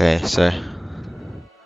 Okay, so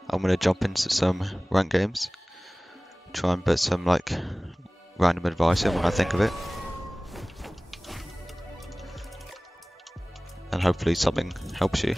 I'm gonna jump into some rank games. Try and put some like random advice in when I think of it. And hopefully something helps you.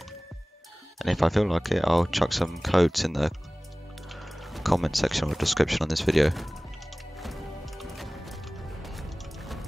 And if I feel like it, I'll chuck some codes in the comment section or description on this video.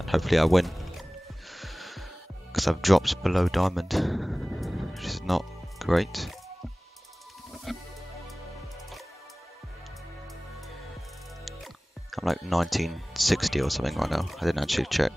And hopefully I win. Because I've dropped below diamond, which is not great. I'm like 1960 or something right now. I didn't actually check.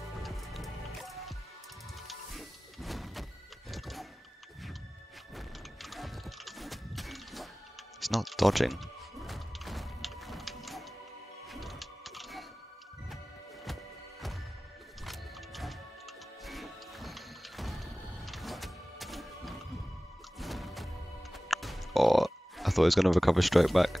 Oh, I thought he was going to recover straight back.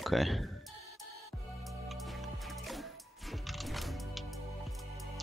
Okay.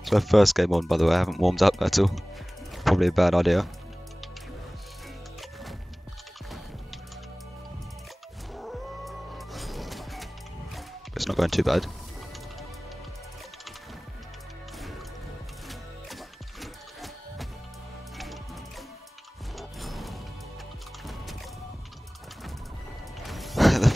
It's my first game on, by the way. I haven't warmed up at all. Probably a bad idea. It's not going too bad.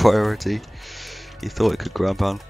Priority. He thought it could ground pound.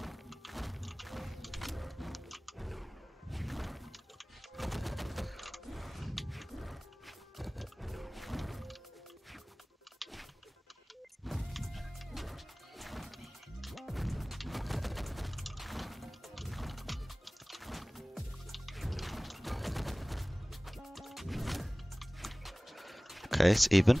Okay, it's even.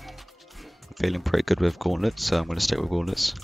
I'm feeling pretty good with gauntlets, so I'm going to stick with gauntlets.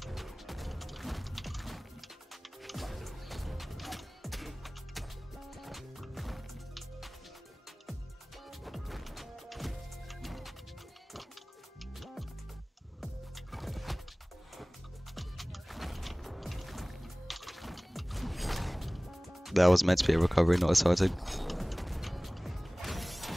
That was meant to be a recovery, not a sighting.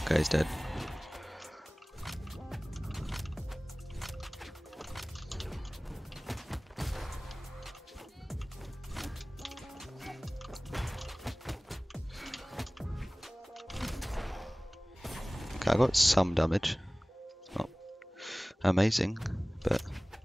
Okay, he's dead. Some damage. It's not amazing, but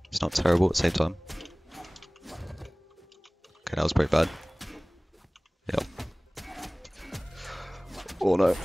it's not terrible at the same time. Okay, that was pretty bad. Yep. Oh no.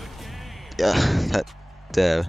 Yeah, that there.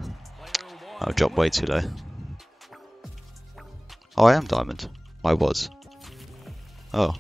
I dropped way too low. Oh, I am diamond. I was. Oh.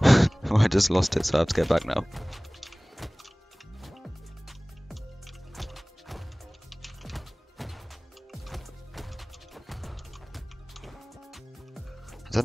I just lost it, so I have to get back now.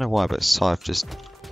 Don't know why, but Scythe just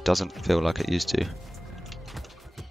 doesn't feel like it used to.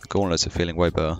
Gauntlets are feeling way better.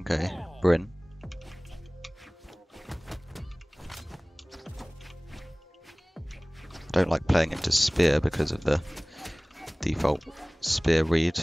Okay. Brynn. I don't like playing into spear because of the default spear read.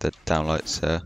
The downlights there.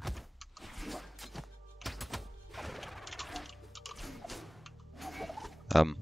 Um,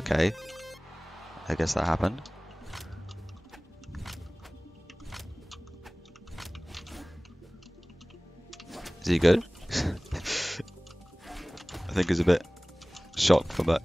okay. I guess that happened. Is he good? I think he's a bit shocked from that.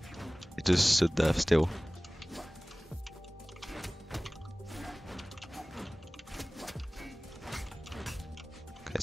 He just stood there still.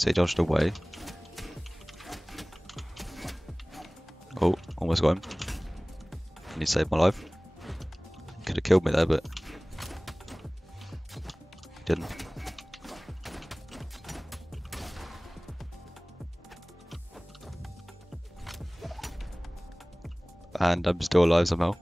So he dodged away. Oh, almost got him. And he saved my life. Could have killed me there, but didn't. And I'm still alive somehow.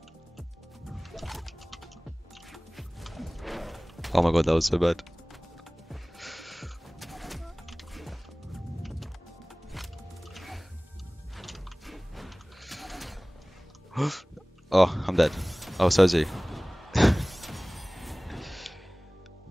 Oh my god, that was so bad. Oh, I'm dead. Oh, so is he.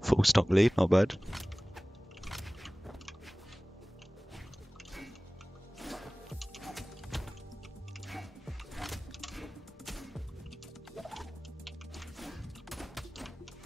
Full stock lead, not bad.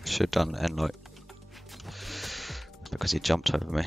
Should have done end light. Because he jumped over me.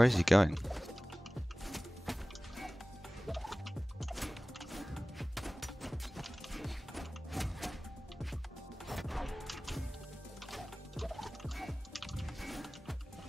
Where is he going?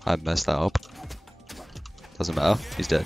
I messed that up. Doesn't matter, he's dead.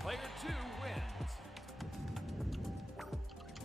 Player two wins.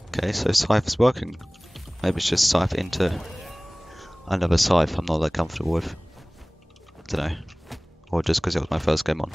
Okay, so Scythe is working. Maybe it's just Scythe into another Scythe I'm not that comfortable with. Dunno. Or just because it was my first game on.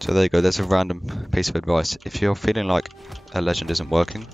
So there you go, there's a random piece of advice. If you're feeling like a legend isn't working,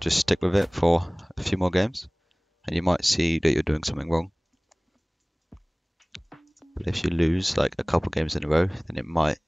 just stick with it for a few more games and you might see that you're doing something wrong. But if you lose like a couple games in a row, then it might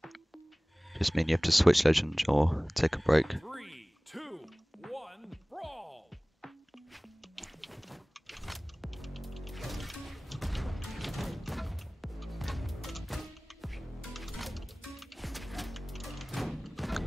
just mean you have to switch legend or take a break.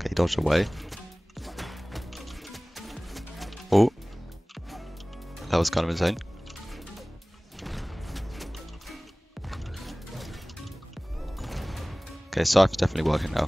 Okay, he dodged away. Oh. That was kind of insane. Okay, Scythe's definitely working now.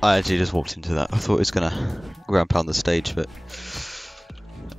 I actually just walked into that. I thought it was gonna ground pound the stage, but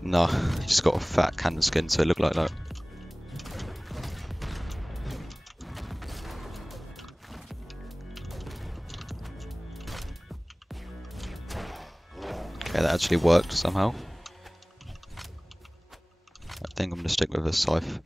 no, just got a fat cannon skin, so it looked like that. Okay, that actually worked somehow. I think I'm gonna stick with a scythe.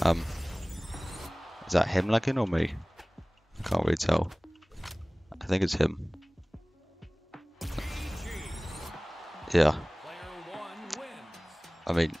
Um, is that him lagging or me? Can't really tell. I think it's him. Yeah. I mean,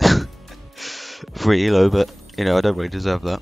free elo, but you know I don't really deserve that.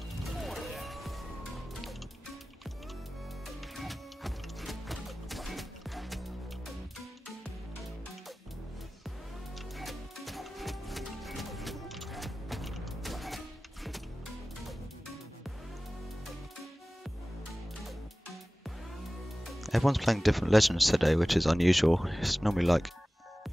Everyone's playing different legends today, which is unusual. It's normally like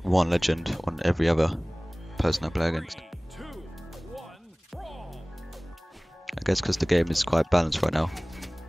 one legend on every other person I play against. I guess because the game is quite balanced right now.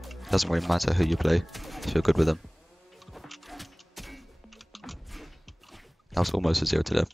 It doesn't really matter who you play if you're good with them. That was almost a zero to death.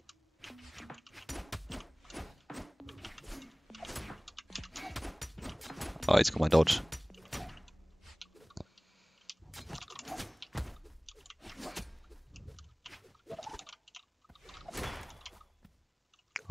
Oh, he's got my dodge.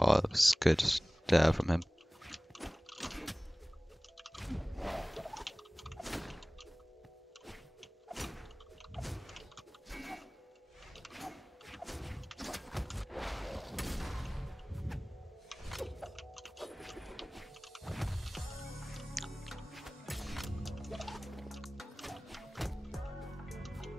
Oh, that was good there from him.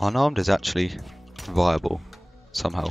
Unarmed is actually viable somehow.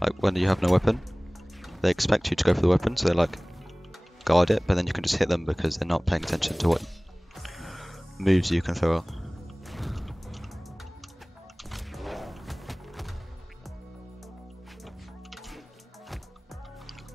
Like when you have no weapon, they expect you to go for the weapon, so they like guard it, but then you can just hit them because they're not paying attention to what moves you can throw out.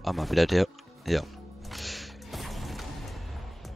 I might be dead here. Yeah.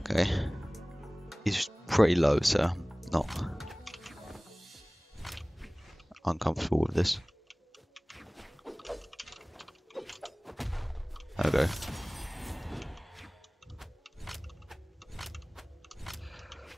Okay. He's pretty low, so not uncomfortable with this. Go.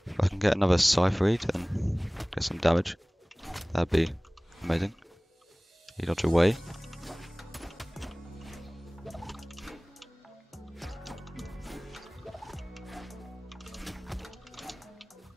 If I can get another Cypher Eat and get some damage, that'd be amazing. He dodged away.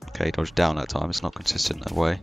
Okay, dodged down that time, it's not consistent that way.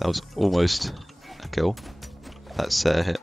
That was almost a kill. That's a hit.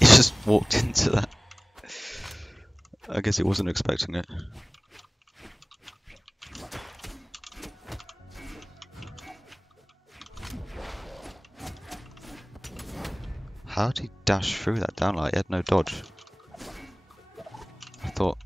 He just walked into that. I guess he wasn't expecting it. How did he dash through that downlight? He had no dodge. I thought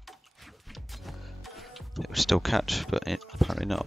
it would still catch, but it, apparently not.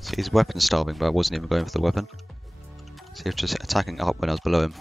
See, he's weapon starving, but I wasn't even going for the weapon. See, he was just attacking up when I was below him.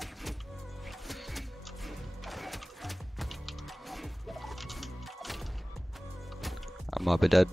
Might be dead.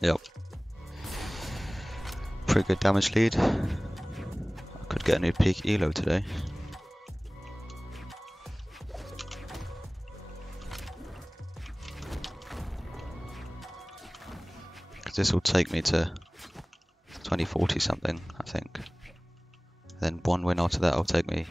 Yep. Pretty good damage lead. I could get a new peak elo today. Because this will take me to 2040 something, I think. Then one win after that will take me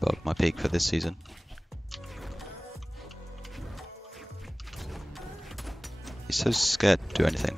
above my peak for this season. So scared to do anything.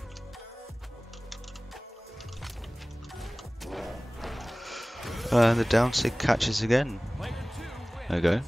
And the down sig catches again. There we go.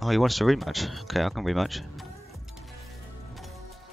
Oh, he wants to rematch. Okay, I can rematch.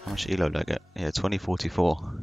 How much elo did I get? Yeah, 2044.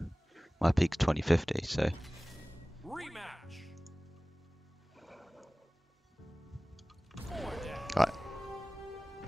My peak's 2050, so.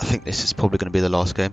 I think this is probably going to be the last game.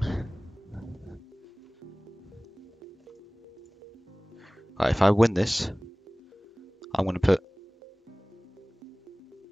Right, if I win this, I'm going to put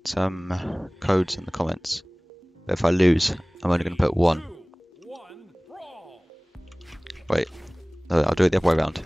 some codes in the comments. But if I lose, I'm only going to put one. One. Wait, no, I'll do it the other way around.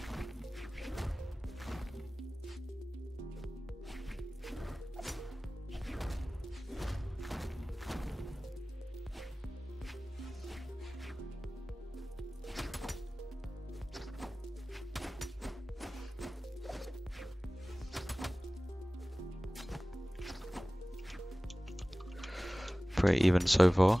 Pretty even so far.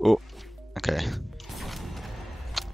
Oh, okay.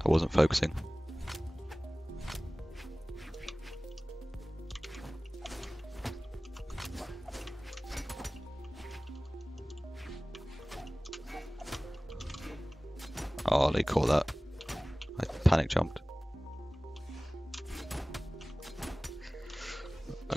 I wasn't focusing.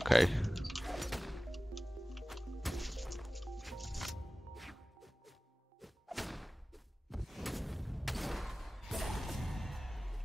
Okay.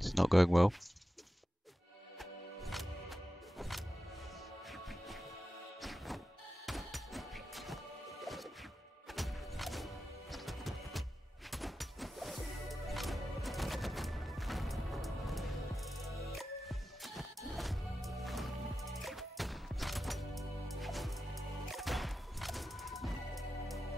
It's not going well.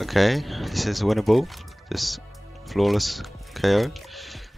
Okay, this is winnable. This flawless KO.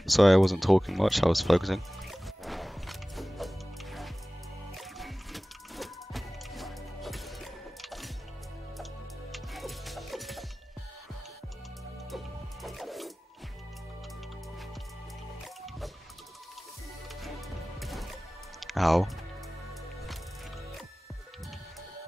Sorry I wasn't talking much, I was focusing. Ow.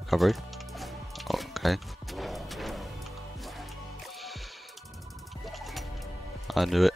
Recovery. I knew it.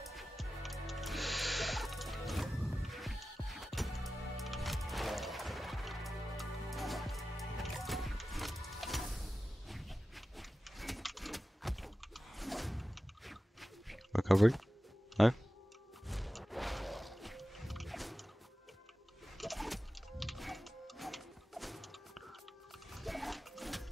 Recovery?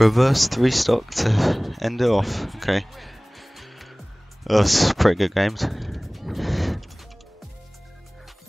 Reverse three stock to end it off. Okay. That's pretty good games.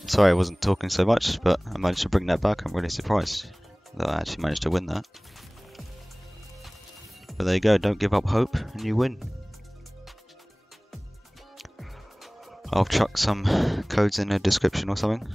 Sorry I wasn't talking so much, but I managed to bring that back. I'm really surprised that I actually managed to win that. But there you go, don't give up hope and you win. I'll chuck some codes in the description or something.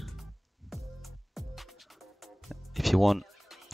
If you want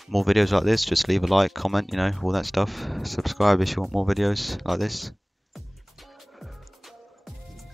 more videos like this, just leave a like, comment, you know, all that stuff. Subscribe if you want more videos like this.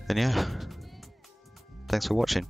And yeah, thanks for watching.